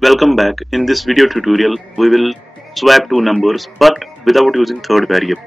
Welcome back. In this video tutorial, we will swap two numbers but without using third variable.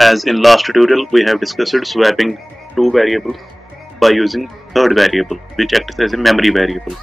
As in last tutorial, we have discussed swapping two variables by using third variable which acts as a memory variable.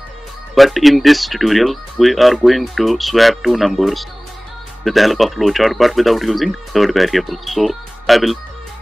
But in this tutorial, we are going to swap two numbers with the help of flowchart but without using third variable. So I will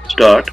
start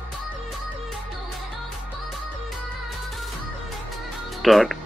start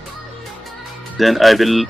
then I will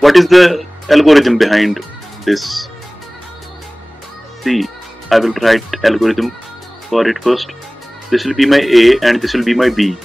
what is the algorithm behind this? See I will write algorithm for it first. This will be my A and this will be my B.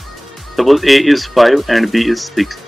Suppose A is 5 and B is 6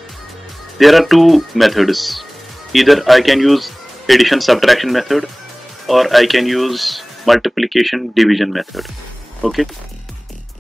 there are two methods. Either I can use addition subtraction method or I can use multiplication division method. Okay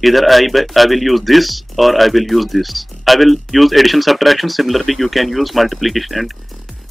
either I, I will use this or I will use this. I will use addition subtraction. Similarly you can use multiplication and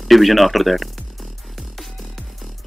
division after that.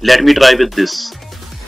Let me try with this.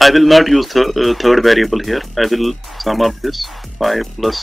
I will not use th uh, third variable here. I will sum up this 5 plus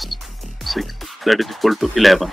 6 that is equal to 11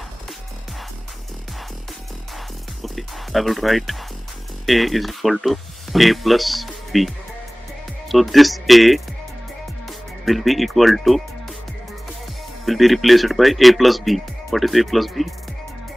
okay. I will write a is equal to a plus b. So this a will be equal to will be replaced by a plus b. What is a plus b?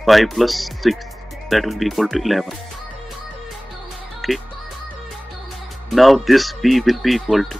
5 plus 6 that will be equal to 11 okay. Now this b will be equal to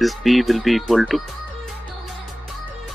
this b will be equal to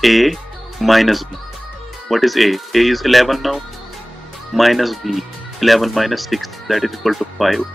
a minus b. What is a? A is 11 now. Minus b. 11 minus 6 that is equal to 5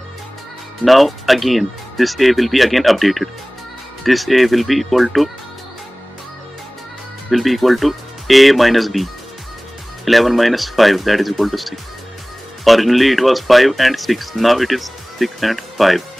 now again this a will be again updated. This a will be equal to will be equal to a minus b. 11 minus 5 that is equal to 6 originally it was 5 and 6 now it is 6 and 5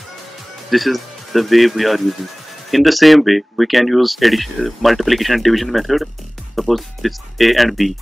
this is the way we are using. In the same way we can use addition multiplication and division method. Suppose it's a and b.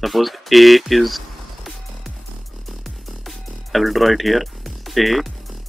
Suppose a is I will draw it here a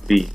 b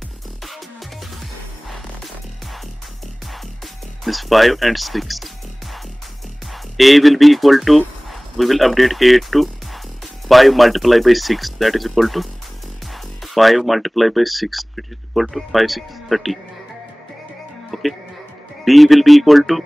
this 5 and 6 a will be equal to we will update a to 5 multiplied by 6 that is equal to 5 multiplied by 6 it is equal to 5 6 30 okay. B will be equal to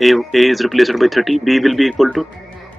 a, a is replaced by 30 b will be equal to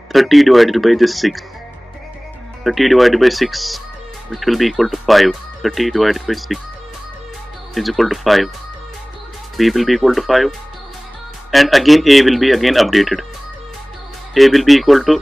30 divided by this 6 30 divided by 6 which will be equal to 5 30 divided by 6 is equal to 5 b will be equal to 5 and again a will be again updated. A will be equal to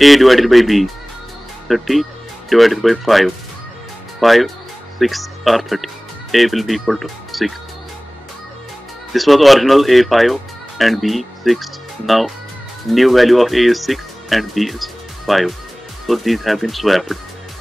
a divided by b 30 divided by 5 5 6 are 30 a will be equal to 6 this was original a5 and b 6 now new value of a is 6 and b is 5 so these have been swapped.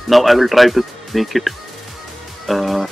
Now I will try to make it uh,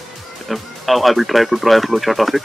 now I will try to draw a flowchart of it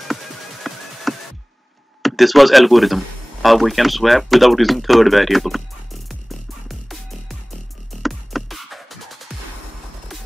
this was algorithm. How we can swap without using third variable.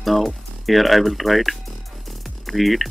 Now here I will write read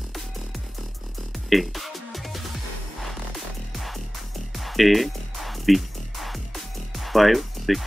a. A b. 5 6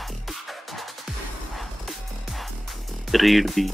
read b.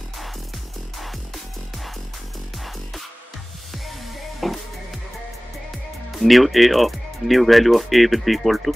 New a of new value of a will be equal to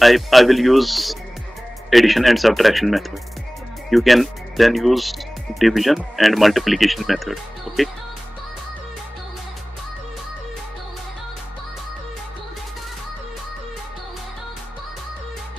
I, I will use addition and subtraction method. You can then use division and multiplication method okay?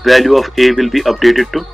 Value of a will be updated to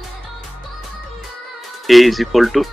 a is equal to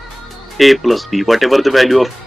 a plus b. Whatever the value of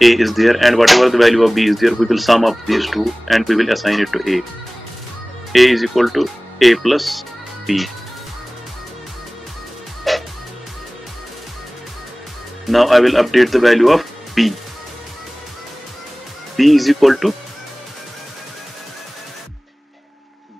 a is there and whatever the value of b is there we will sum up these two and we will assign it to a. A is equal to a plus b. Now I will update the value of b. B is equal to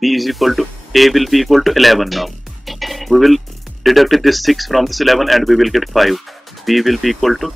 b is equal to a will be equal to 11 now. We will deduct this 6 from this 11 and we will get 5 b will be equal to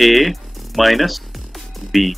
a minus b.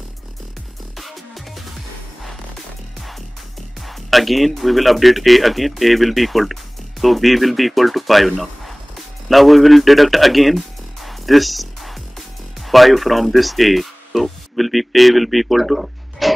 Again we will update a again. A will be equal to so b will be equal to 5 now. Now we will deduct again this 5 from this a. So will be a will be equal to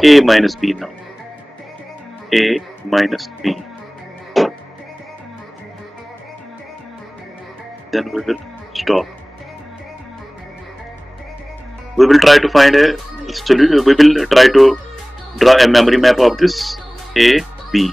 a minus b now. A minus b. Then we will stop we will try to find a we will try to draw a memory map of this a b.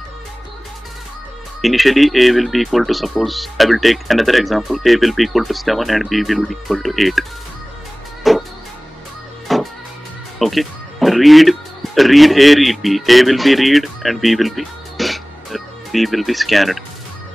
Initially a will be equal to suppose I will take another example. A will be equal to 7 and b will be equal to 8 okay. Read read a read b. A will be read and b will be b will be scanned.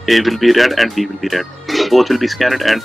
A will be read and b will be read. Both will be scanned and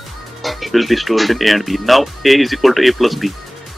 will be stored in a and b. Now a is equal to a plus b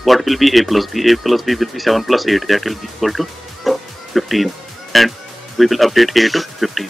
what will be a plus b? A plus b will be 7 plus 8 that will be equal to 15 and we will update a to 15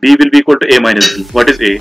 b will be equal to a minus b. What is a?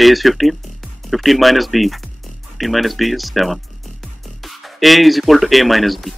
A is 15 15 minus b. 15 minus b is 7 a is equal to a minus b.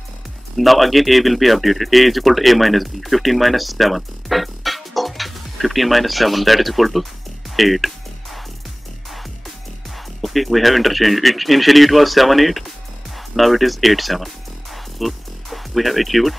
Now again a will be updated. A is equal to a minus b. 15 minus 7 15 minus 7 that is equal to 8 okay we have interchanged. It, initially it was 7 8 now it is 8 7 so we have achieved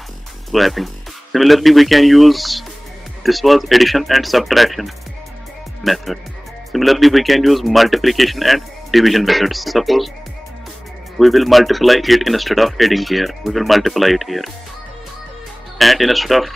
swapping. Similarly we can use this was addition and subtraction method. Similarly we can use multiplication and division methods. Suppose we will multiply it instead of adding here. We will multiply it here. And instead of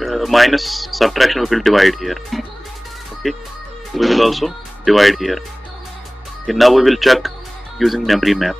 uh, minus subtraction we will divide here. Okay? We will also divide here. Okay, now we will check using memory map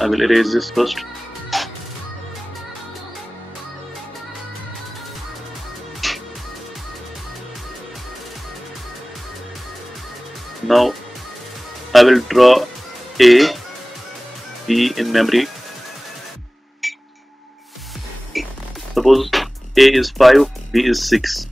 I will erase this first. Now I will draw A B in memory. Suppose A is 5 B is 6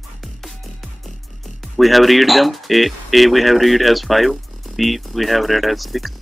we have read them. A, A we have read as 5 B we have read as 6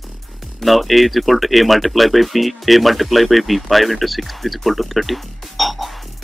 now A is equal to A multiplied by B. A multiplied by B 5 into 6 is equal to 30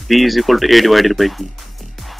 B is equal to A divided by B.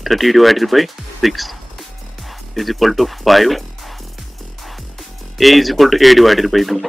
30 divided by 6 is equal to 5 a is equal to a divided by b.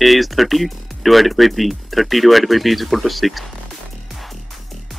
A is 30 divided by b. 30 divided by b is equal to 6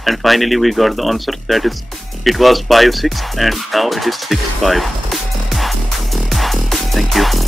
and finally we got the answer. That is it was 5 6 and now it is 6 5 thank you